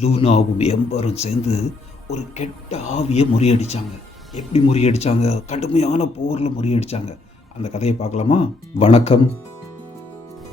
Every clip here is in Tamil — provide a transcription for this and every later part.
லூனாவும் எம்பரும் சேர்ந்து ஒரு கெட்ட ஆவியை முறியடித்தாங்க எப்படி முறியடித்தாங்க கடுமையான போரில் முறியடித்தாங்க அந்த கதையை பார்க்கலாமா? வணக்கம்.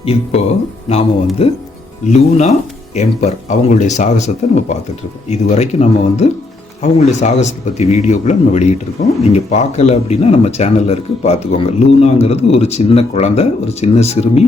இப்போ நாம் வந்து லூனா எம்பர் அவங்களுடைய சாகசத்தை நம்ம பார்த்துட்ருக்கோம் இது வரைக்கும் நம்ம வந்து அவங்களுடைய சாகசத்தை பற்றி வீடியோக்களை நம்ம வெளியிட்டிருக்கோம். நீங்கள் பார்க்கல அப்படின்னா நம்ம சேனலில் இருக்குது பார்த்துக்கோங்க. லூனாங்கிறது ஒரு சின்ன குழந்தை ஒரு சின்ன சிறுமி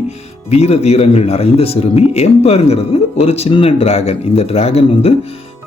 வீர தீரங்கள் நிறைந்த சிறுமி எம்பருங்கிறது ஒரு சின்ன டிராகன் இந்த டிராகன் வந்து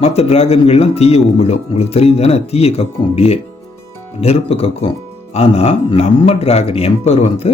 மற்ற டிராகன்கள்லாம் தீய உமிழும். உங்களுக்கு தெரியும் தானே தீய கக்கும் அப்படியே நெருப்பு கக்கும். ஆனால் நம்ம டிராகன் எம்பர் வந்து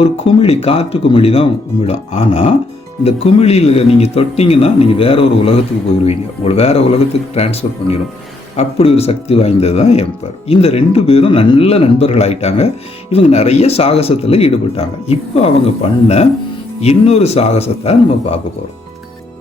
ஒரு குமிழி காற்று குமிழி தான் உமிழும். ஆனால் இந்த குமிழியில் நீங்கள் தொட்டிங்கன்னா நீங்கள் வேற ஒரு உலகத்துக்கு போயிடுவீங்க உங்களை வேற உலகத்துக்கு டிரான்ஸ்ஃபர் பண்ணிடும் அப்படி ஒரு சக்தி வாய்ந்தது தான் எம்பர் இந்த ரெண்டு பேரும் நல்ல நண்பர்கள் ஆயிட்டாங்க இவங்க நிறைய சாகசத்தில் ஈடுபட்டாங்க. இப்போ அவங்க பண்ண இன்னொரு சாகசத்தை நம்ம பார்க்க போகிறோம்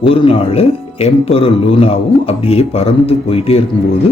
ஒரு நாள் எம்பரர் லூனாவும் அப்படியே பறந்து போயிட்டே இருக்கும்போது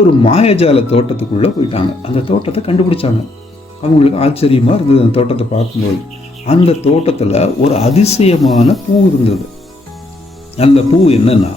ஒரு மாயஜால தோட்டத்துக்குள்ளே போயிட்டாங்க. அந்த தோட்டத்தை கண்டுபிடிச்சாங்க. அவங்களுக்கு ஆச்சரியமாக இருந்தது அந்த தோட்டத்தை பார்க்கும்போது. அந்த தோட்டத்தில் ஒரு அதிசயமான பூ இருந்தது. அந்த பூ என்னன்னா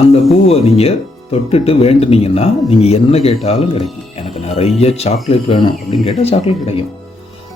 அந்த பூவை நீங்கள் தொட்டுட்டு வேண்டுனீங்கன்னா நீங்கள் என்ன கேட்டாலும் கிடைக்கும். எனக்கு நிறைய சாக்லேட் வேணும் அப்படின்னு கேட்டால் சாக்லேட் கிடைக்கும்.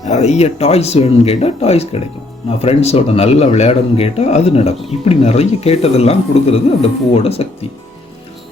நிறைய டாய்ஸ் வேணும்னு கேட்டால் டாய்ஸ் கிடைக்கும். நான் ஃப்ரெண்ட்ஸோட நல்லா விளையாடணும்னு கேட்டால் அது நடக்கும். இப்படி நிறைய கேட்டதெல்லாம் கொடுக்கறது அந்த பூவோட சக்தி.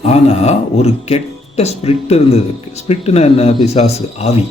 ஆனால் ஒரு கெட்ட ஸ்பிரிட் இருந்தது. ஸ்பிரிட்னா என்ன? பிசாசு ஆவி.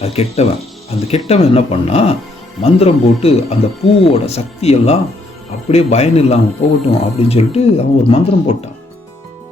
அது கெட்டவன். அந்த கெட்டவன் என்ன பண்ணா மந்திரம் போட்டு அந்த பூவோட சக்தியெல்லாம் அப்படியே பயன் இல்லாமல் போகட்டும் அப்படின்னு சொல்லிட்டு அவன் ஒரு மந்திரம் போட்டான்.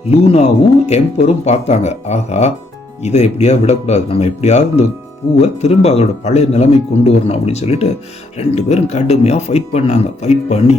லூனாவும் எம்பரும் பார்த்தாங்க. ஆகா இதை எப்படியா விடக்கூடாது. நம்ம எப்படியாவது இந்த பூவை திரும்ப அதோட பழைய நிலைமை கொண்டு வரணும் அப்படின்னு சொல்லிட்டு ரெண்டு பேரும் கடுமையாக ஃபைட் பண்ணாங்க. ஃபைட் பண்ணி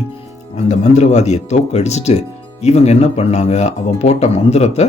அந்த மந்திரவாதியை தோக்க அடிச்சுட்டு இவங்க என்ன பண்ணாங்க? அவன் போட்ட மந்திரத்தை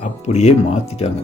அப்படியே மாற்றிட்டாங்க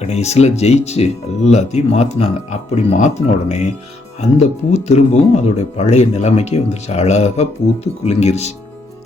கடைசியில் ஜெயிச்சு எல்லாத்தையும் மாற்றினாங்க அப்படி மாற்றின உடனே அந்த பூ திரும்பவும் அதோடைய பழைய நிலைமைக்கே வந்துருச்சு. அழகாக பூத்து குலுங்கிருச்சு.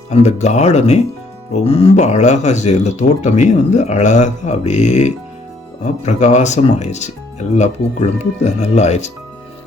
அந்த கார்டனே ரொம்ப அழகாக அந்த தோட்டமே வந்து அழகாக அப்படியே பிரகாசம் ஆயிடுச்சு எல்லா பூக்களும் பூத்து நல்லா ஆயிடுச்சு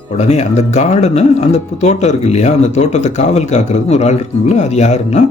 உடனே அந்த கார்டனை அந்த தோட்டம் இருக்கு இல்லையா அந்த தோட்டத்தை காவல் காக்கிறதுக்கு ஒரு ஆள் இருக்குங்களா அது யாருன்னா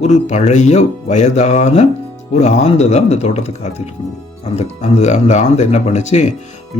ஒரு பழைய வயதான ஒரு ஆந்தை தான் அந்த தோட்டத்தை காத்துட்டு இருந்தது. அந்த அந்த அந்த ஆந்தை என்ன பண்ணுச்சு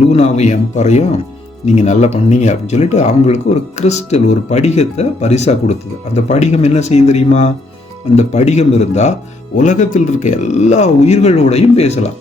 லூனாவும் எம்பரையும் நீங்கள் நல்லா பண்ணீங்க அப்படின்னு சொல்லிட்டு அவங்களுக்கு ஒரு கிறிஸ்டல் ஒரு படிகத்தை பரிசாக கொடுத்தது. அந்த படிகம் என்ன செய்யும் தெரியுமா? அந்த படிகம் இருந்தால் உலகத்தில் இருக்க எல்லா உயிர்களோடையும் பேசலாம்.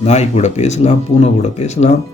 நாய் கூட பேசலாம் பூனை கூட பேசலாம்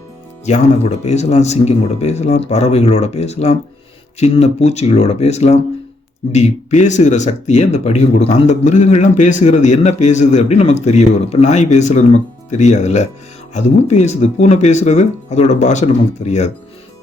யானை கூட பேசலாம் சிங்கம் கூட பேசலாம் பறவைகளோட பேசலாம் சின்ன பூச்சிகளோட பேசலாம். இப்படி பேசுகிற சக்தியை அந்த படிகம் கொடுக்கும். அந்த மிருகங்கள்லாம் பேசுகிறது என்ன பேசுது அப்படின்னு நமக்கு தெரிய வரும். இப்போ நாய் பேசுகிறது நமக்கு தெரியாதுல்ல. அதுவும் பேசுது. பூனை பேசுகிறது அதோட பாஷை நமக்கு தெரியாது.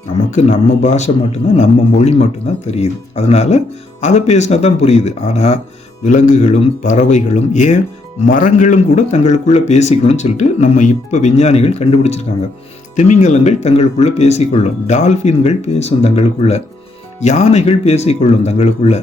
நமக்கு நம்ம பாஷை மட்டும்தான் நம்ம மொழி மட்டும்தான் தெரியுது. அதனால் அதை பேசினா தான் புரியுது. ஆனால் விலங்குகளும் பறவைகளும் ஏன் மரங்களும் கூட தங்களுக்குள்ளே பேசிக்கணும்னு சொல்லிட்டு நம்ம இப்போ விஞ்ஞானிகள் கண்டுபிடிச்சிருக்காங்க. திமிங்கலங்கள் தங்களுக்குள்ளே பேசிக்கொள்ளும். டால்ஃபின்கள் பேசும் தங்களுக்குள்ள. யானைகள் பேசிக்கொள்ளும் தங்களுக்குள்ள.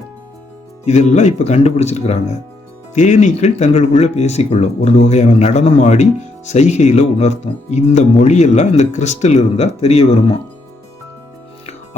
இதெல்லாம் இப்போ கண்டுபிடிச்சிருக்கிறாங்க. தேனீக்கள் தங்களுக்குள்ளே பேசிக்கொள்ளும். ஒரு வகையான நடனம் ஆடி சைகையில் உணர்த்தும். இந்த மொழியெல்லாம் இந்த கிறிஸ்டல் இருந்தால் தெரிய வருமா?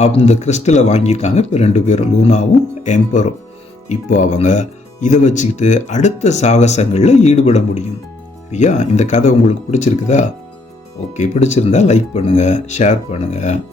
அந்த கிறிஸ்டலை வாங்கியிருக்காங்க இப்போ ரெண்டு பேரும் லூனாவும் எம்பரும். இப்போ அவங்க இதை வச்சுக்கிட்டு அடுத்த சாகசங்களில் ஈடுபட முடியும். சரியா? இந்த கதை உங்களுக்கு பிடிச்சிருக்குதா? ஓகே பிடிச்சிருந்தா லைக் பண்ணுங்கள் ஷேர் பண்ணுங்கள்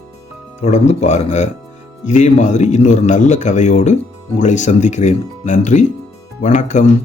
தொடர்ந்து பாருங்கள் இதே மாதிரி இன்னொரு நல்ல கதையோடு உங்களை சந்திக்கிறேன். நன்றி வணக்கம்.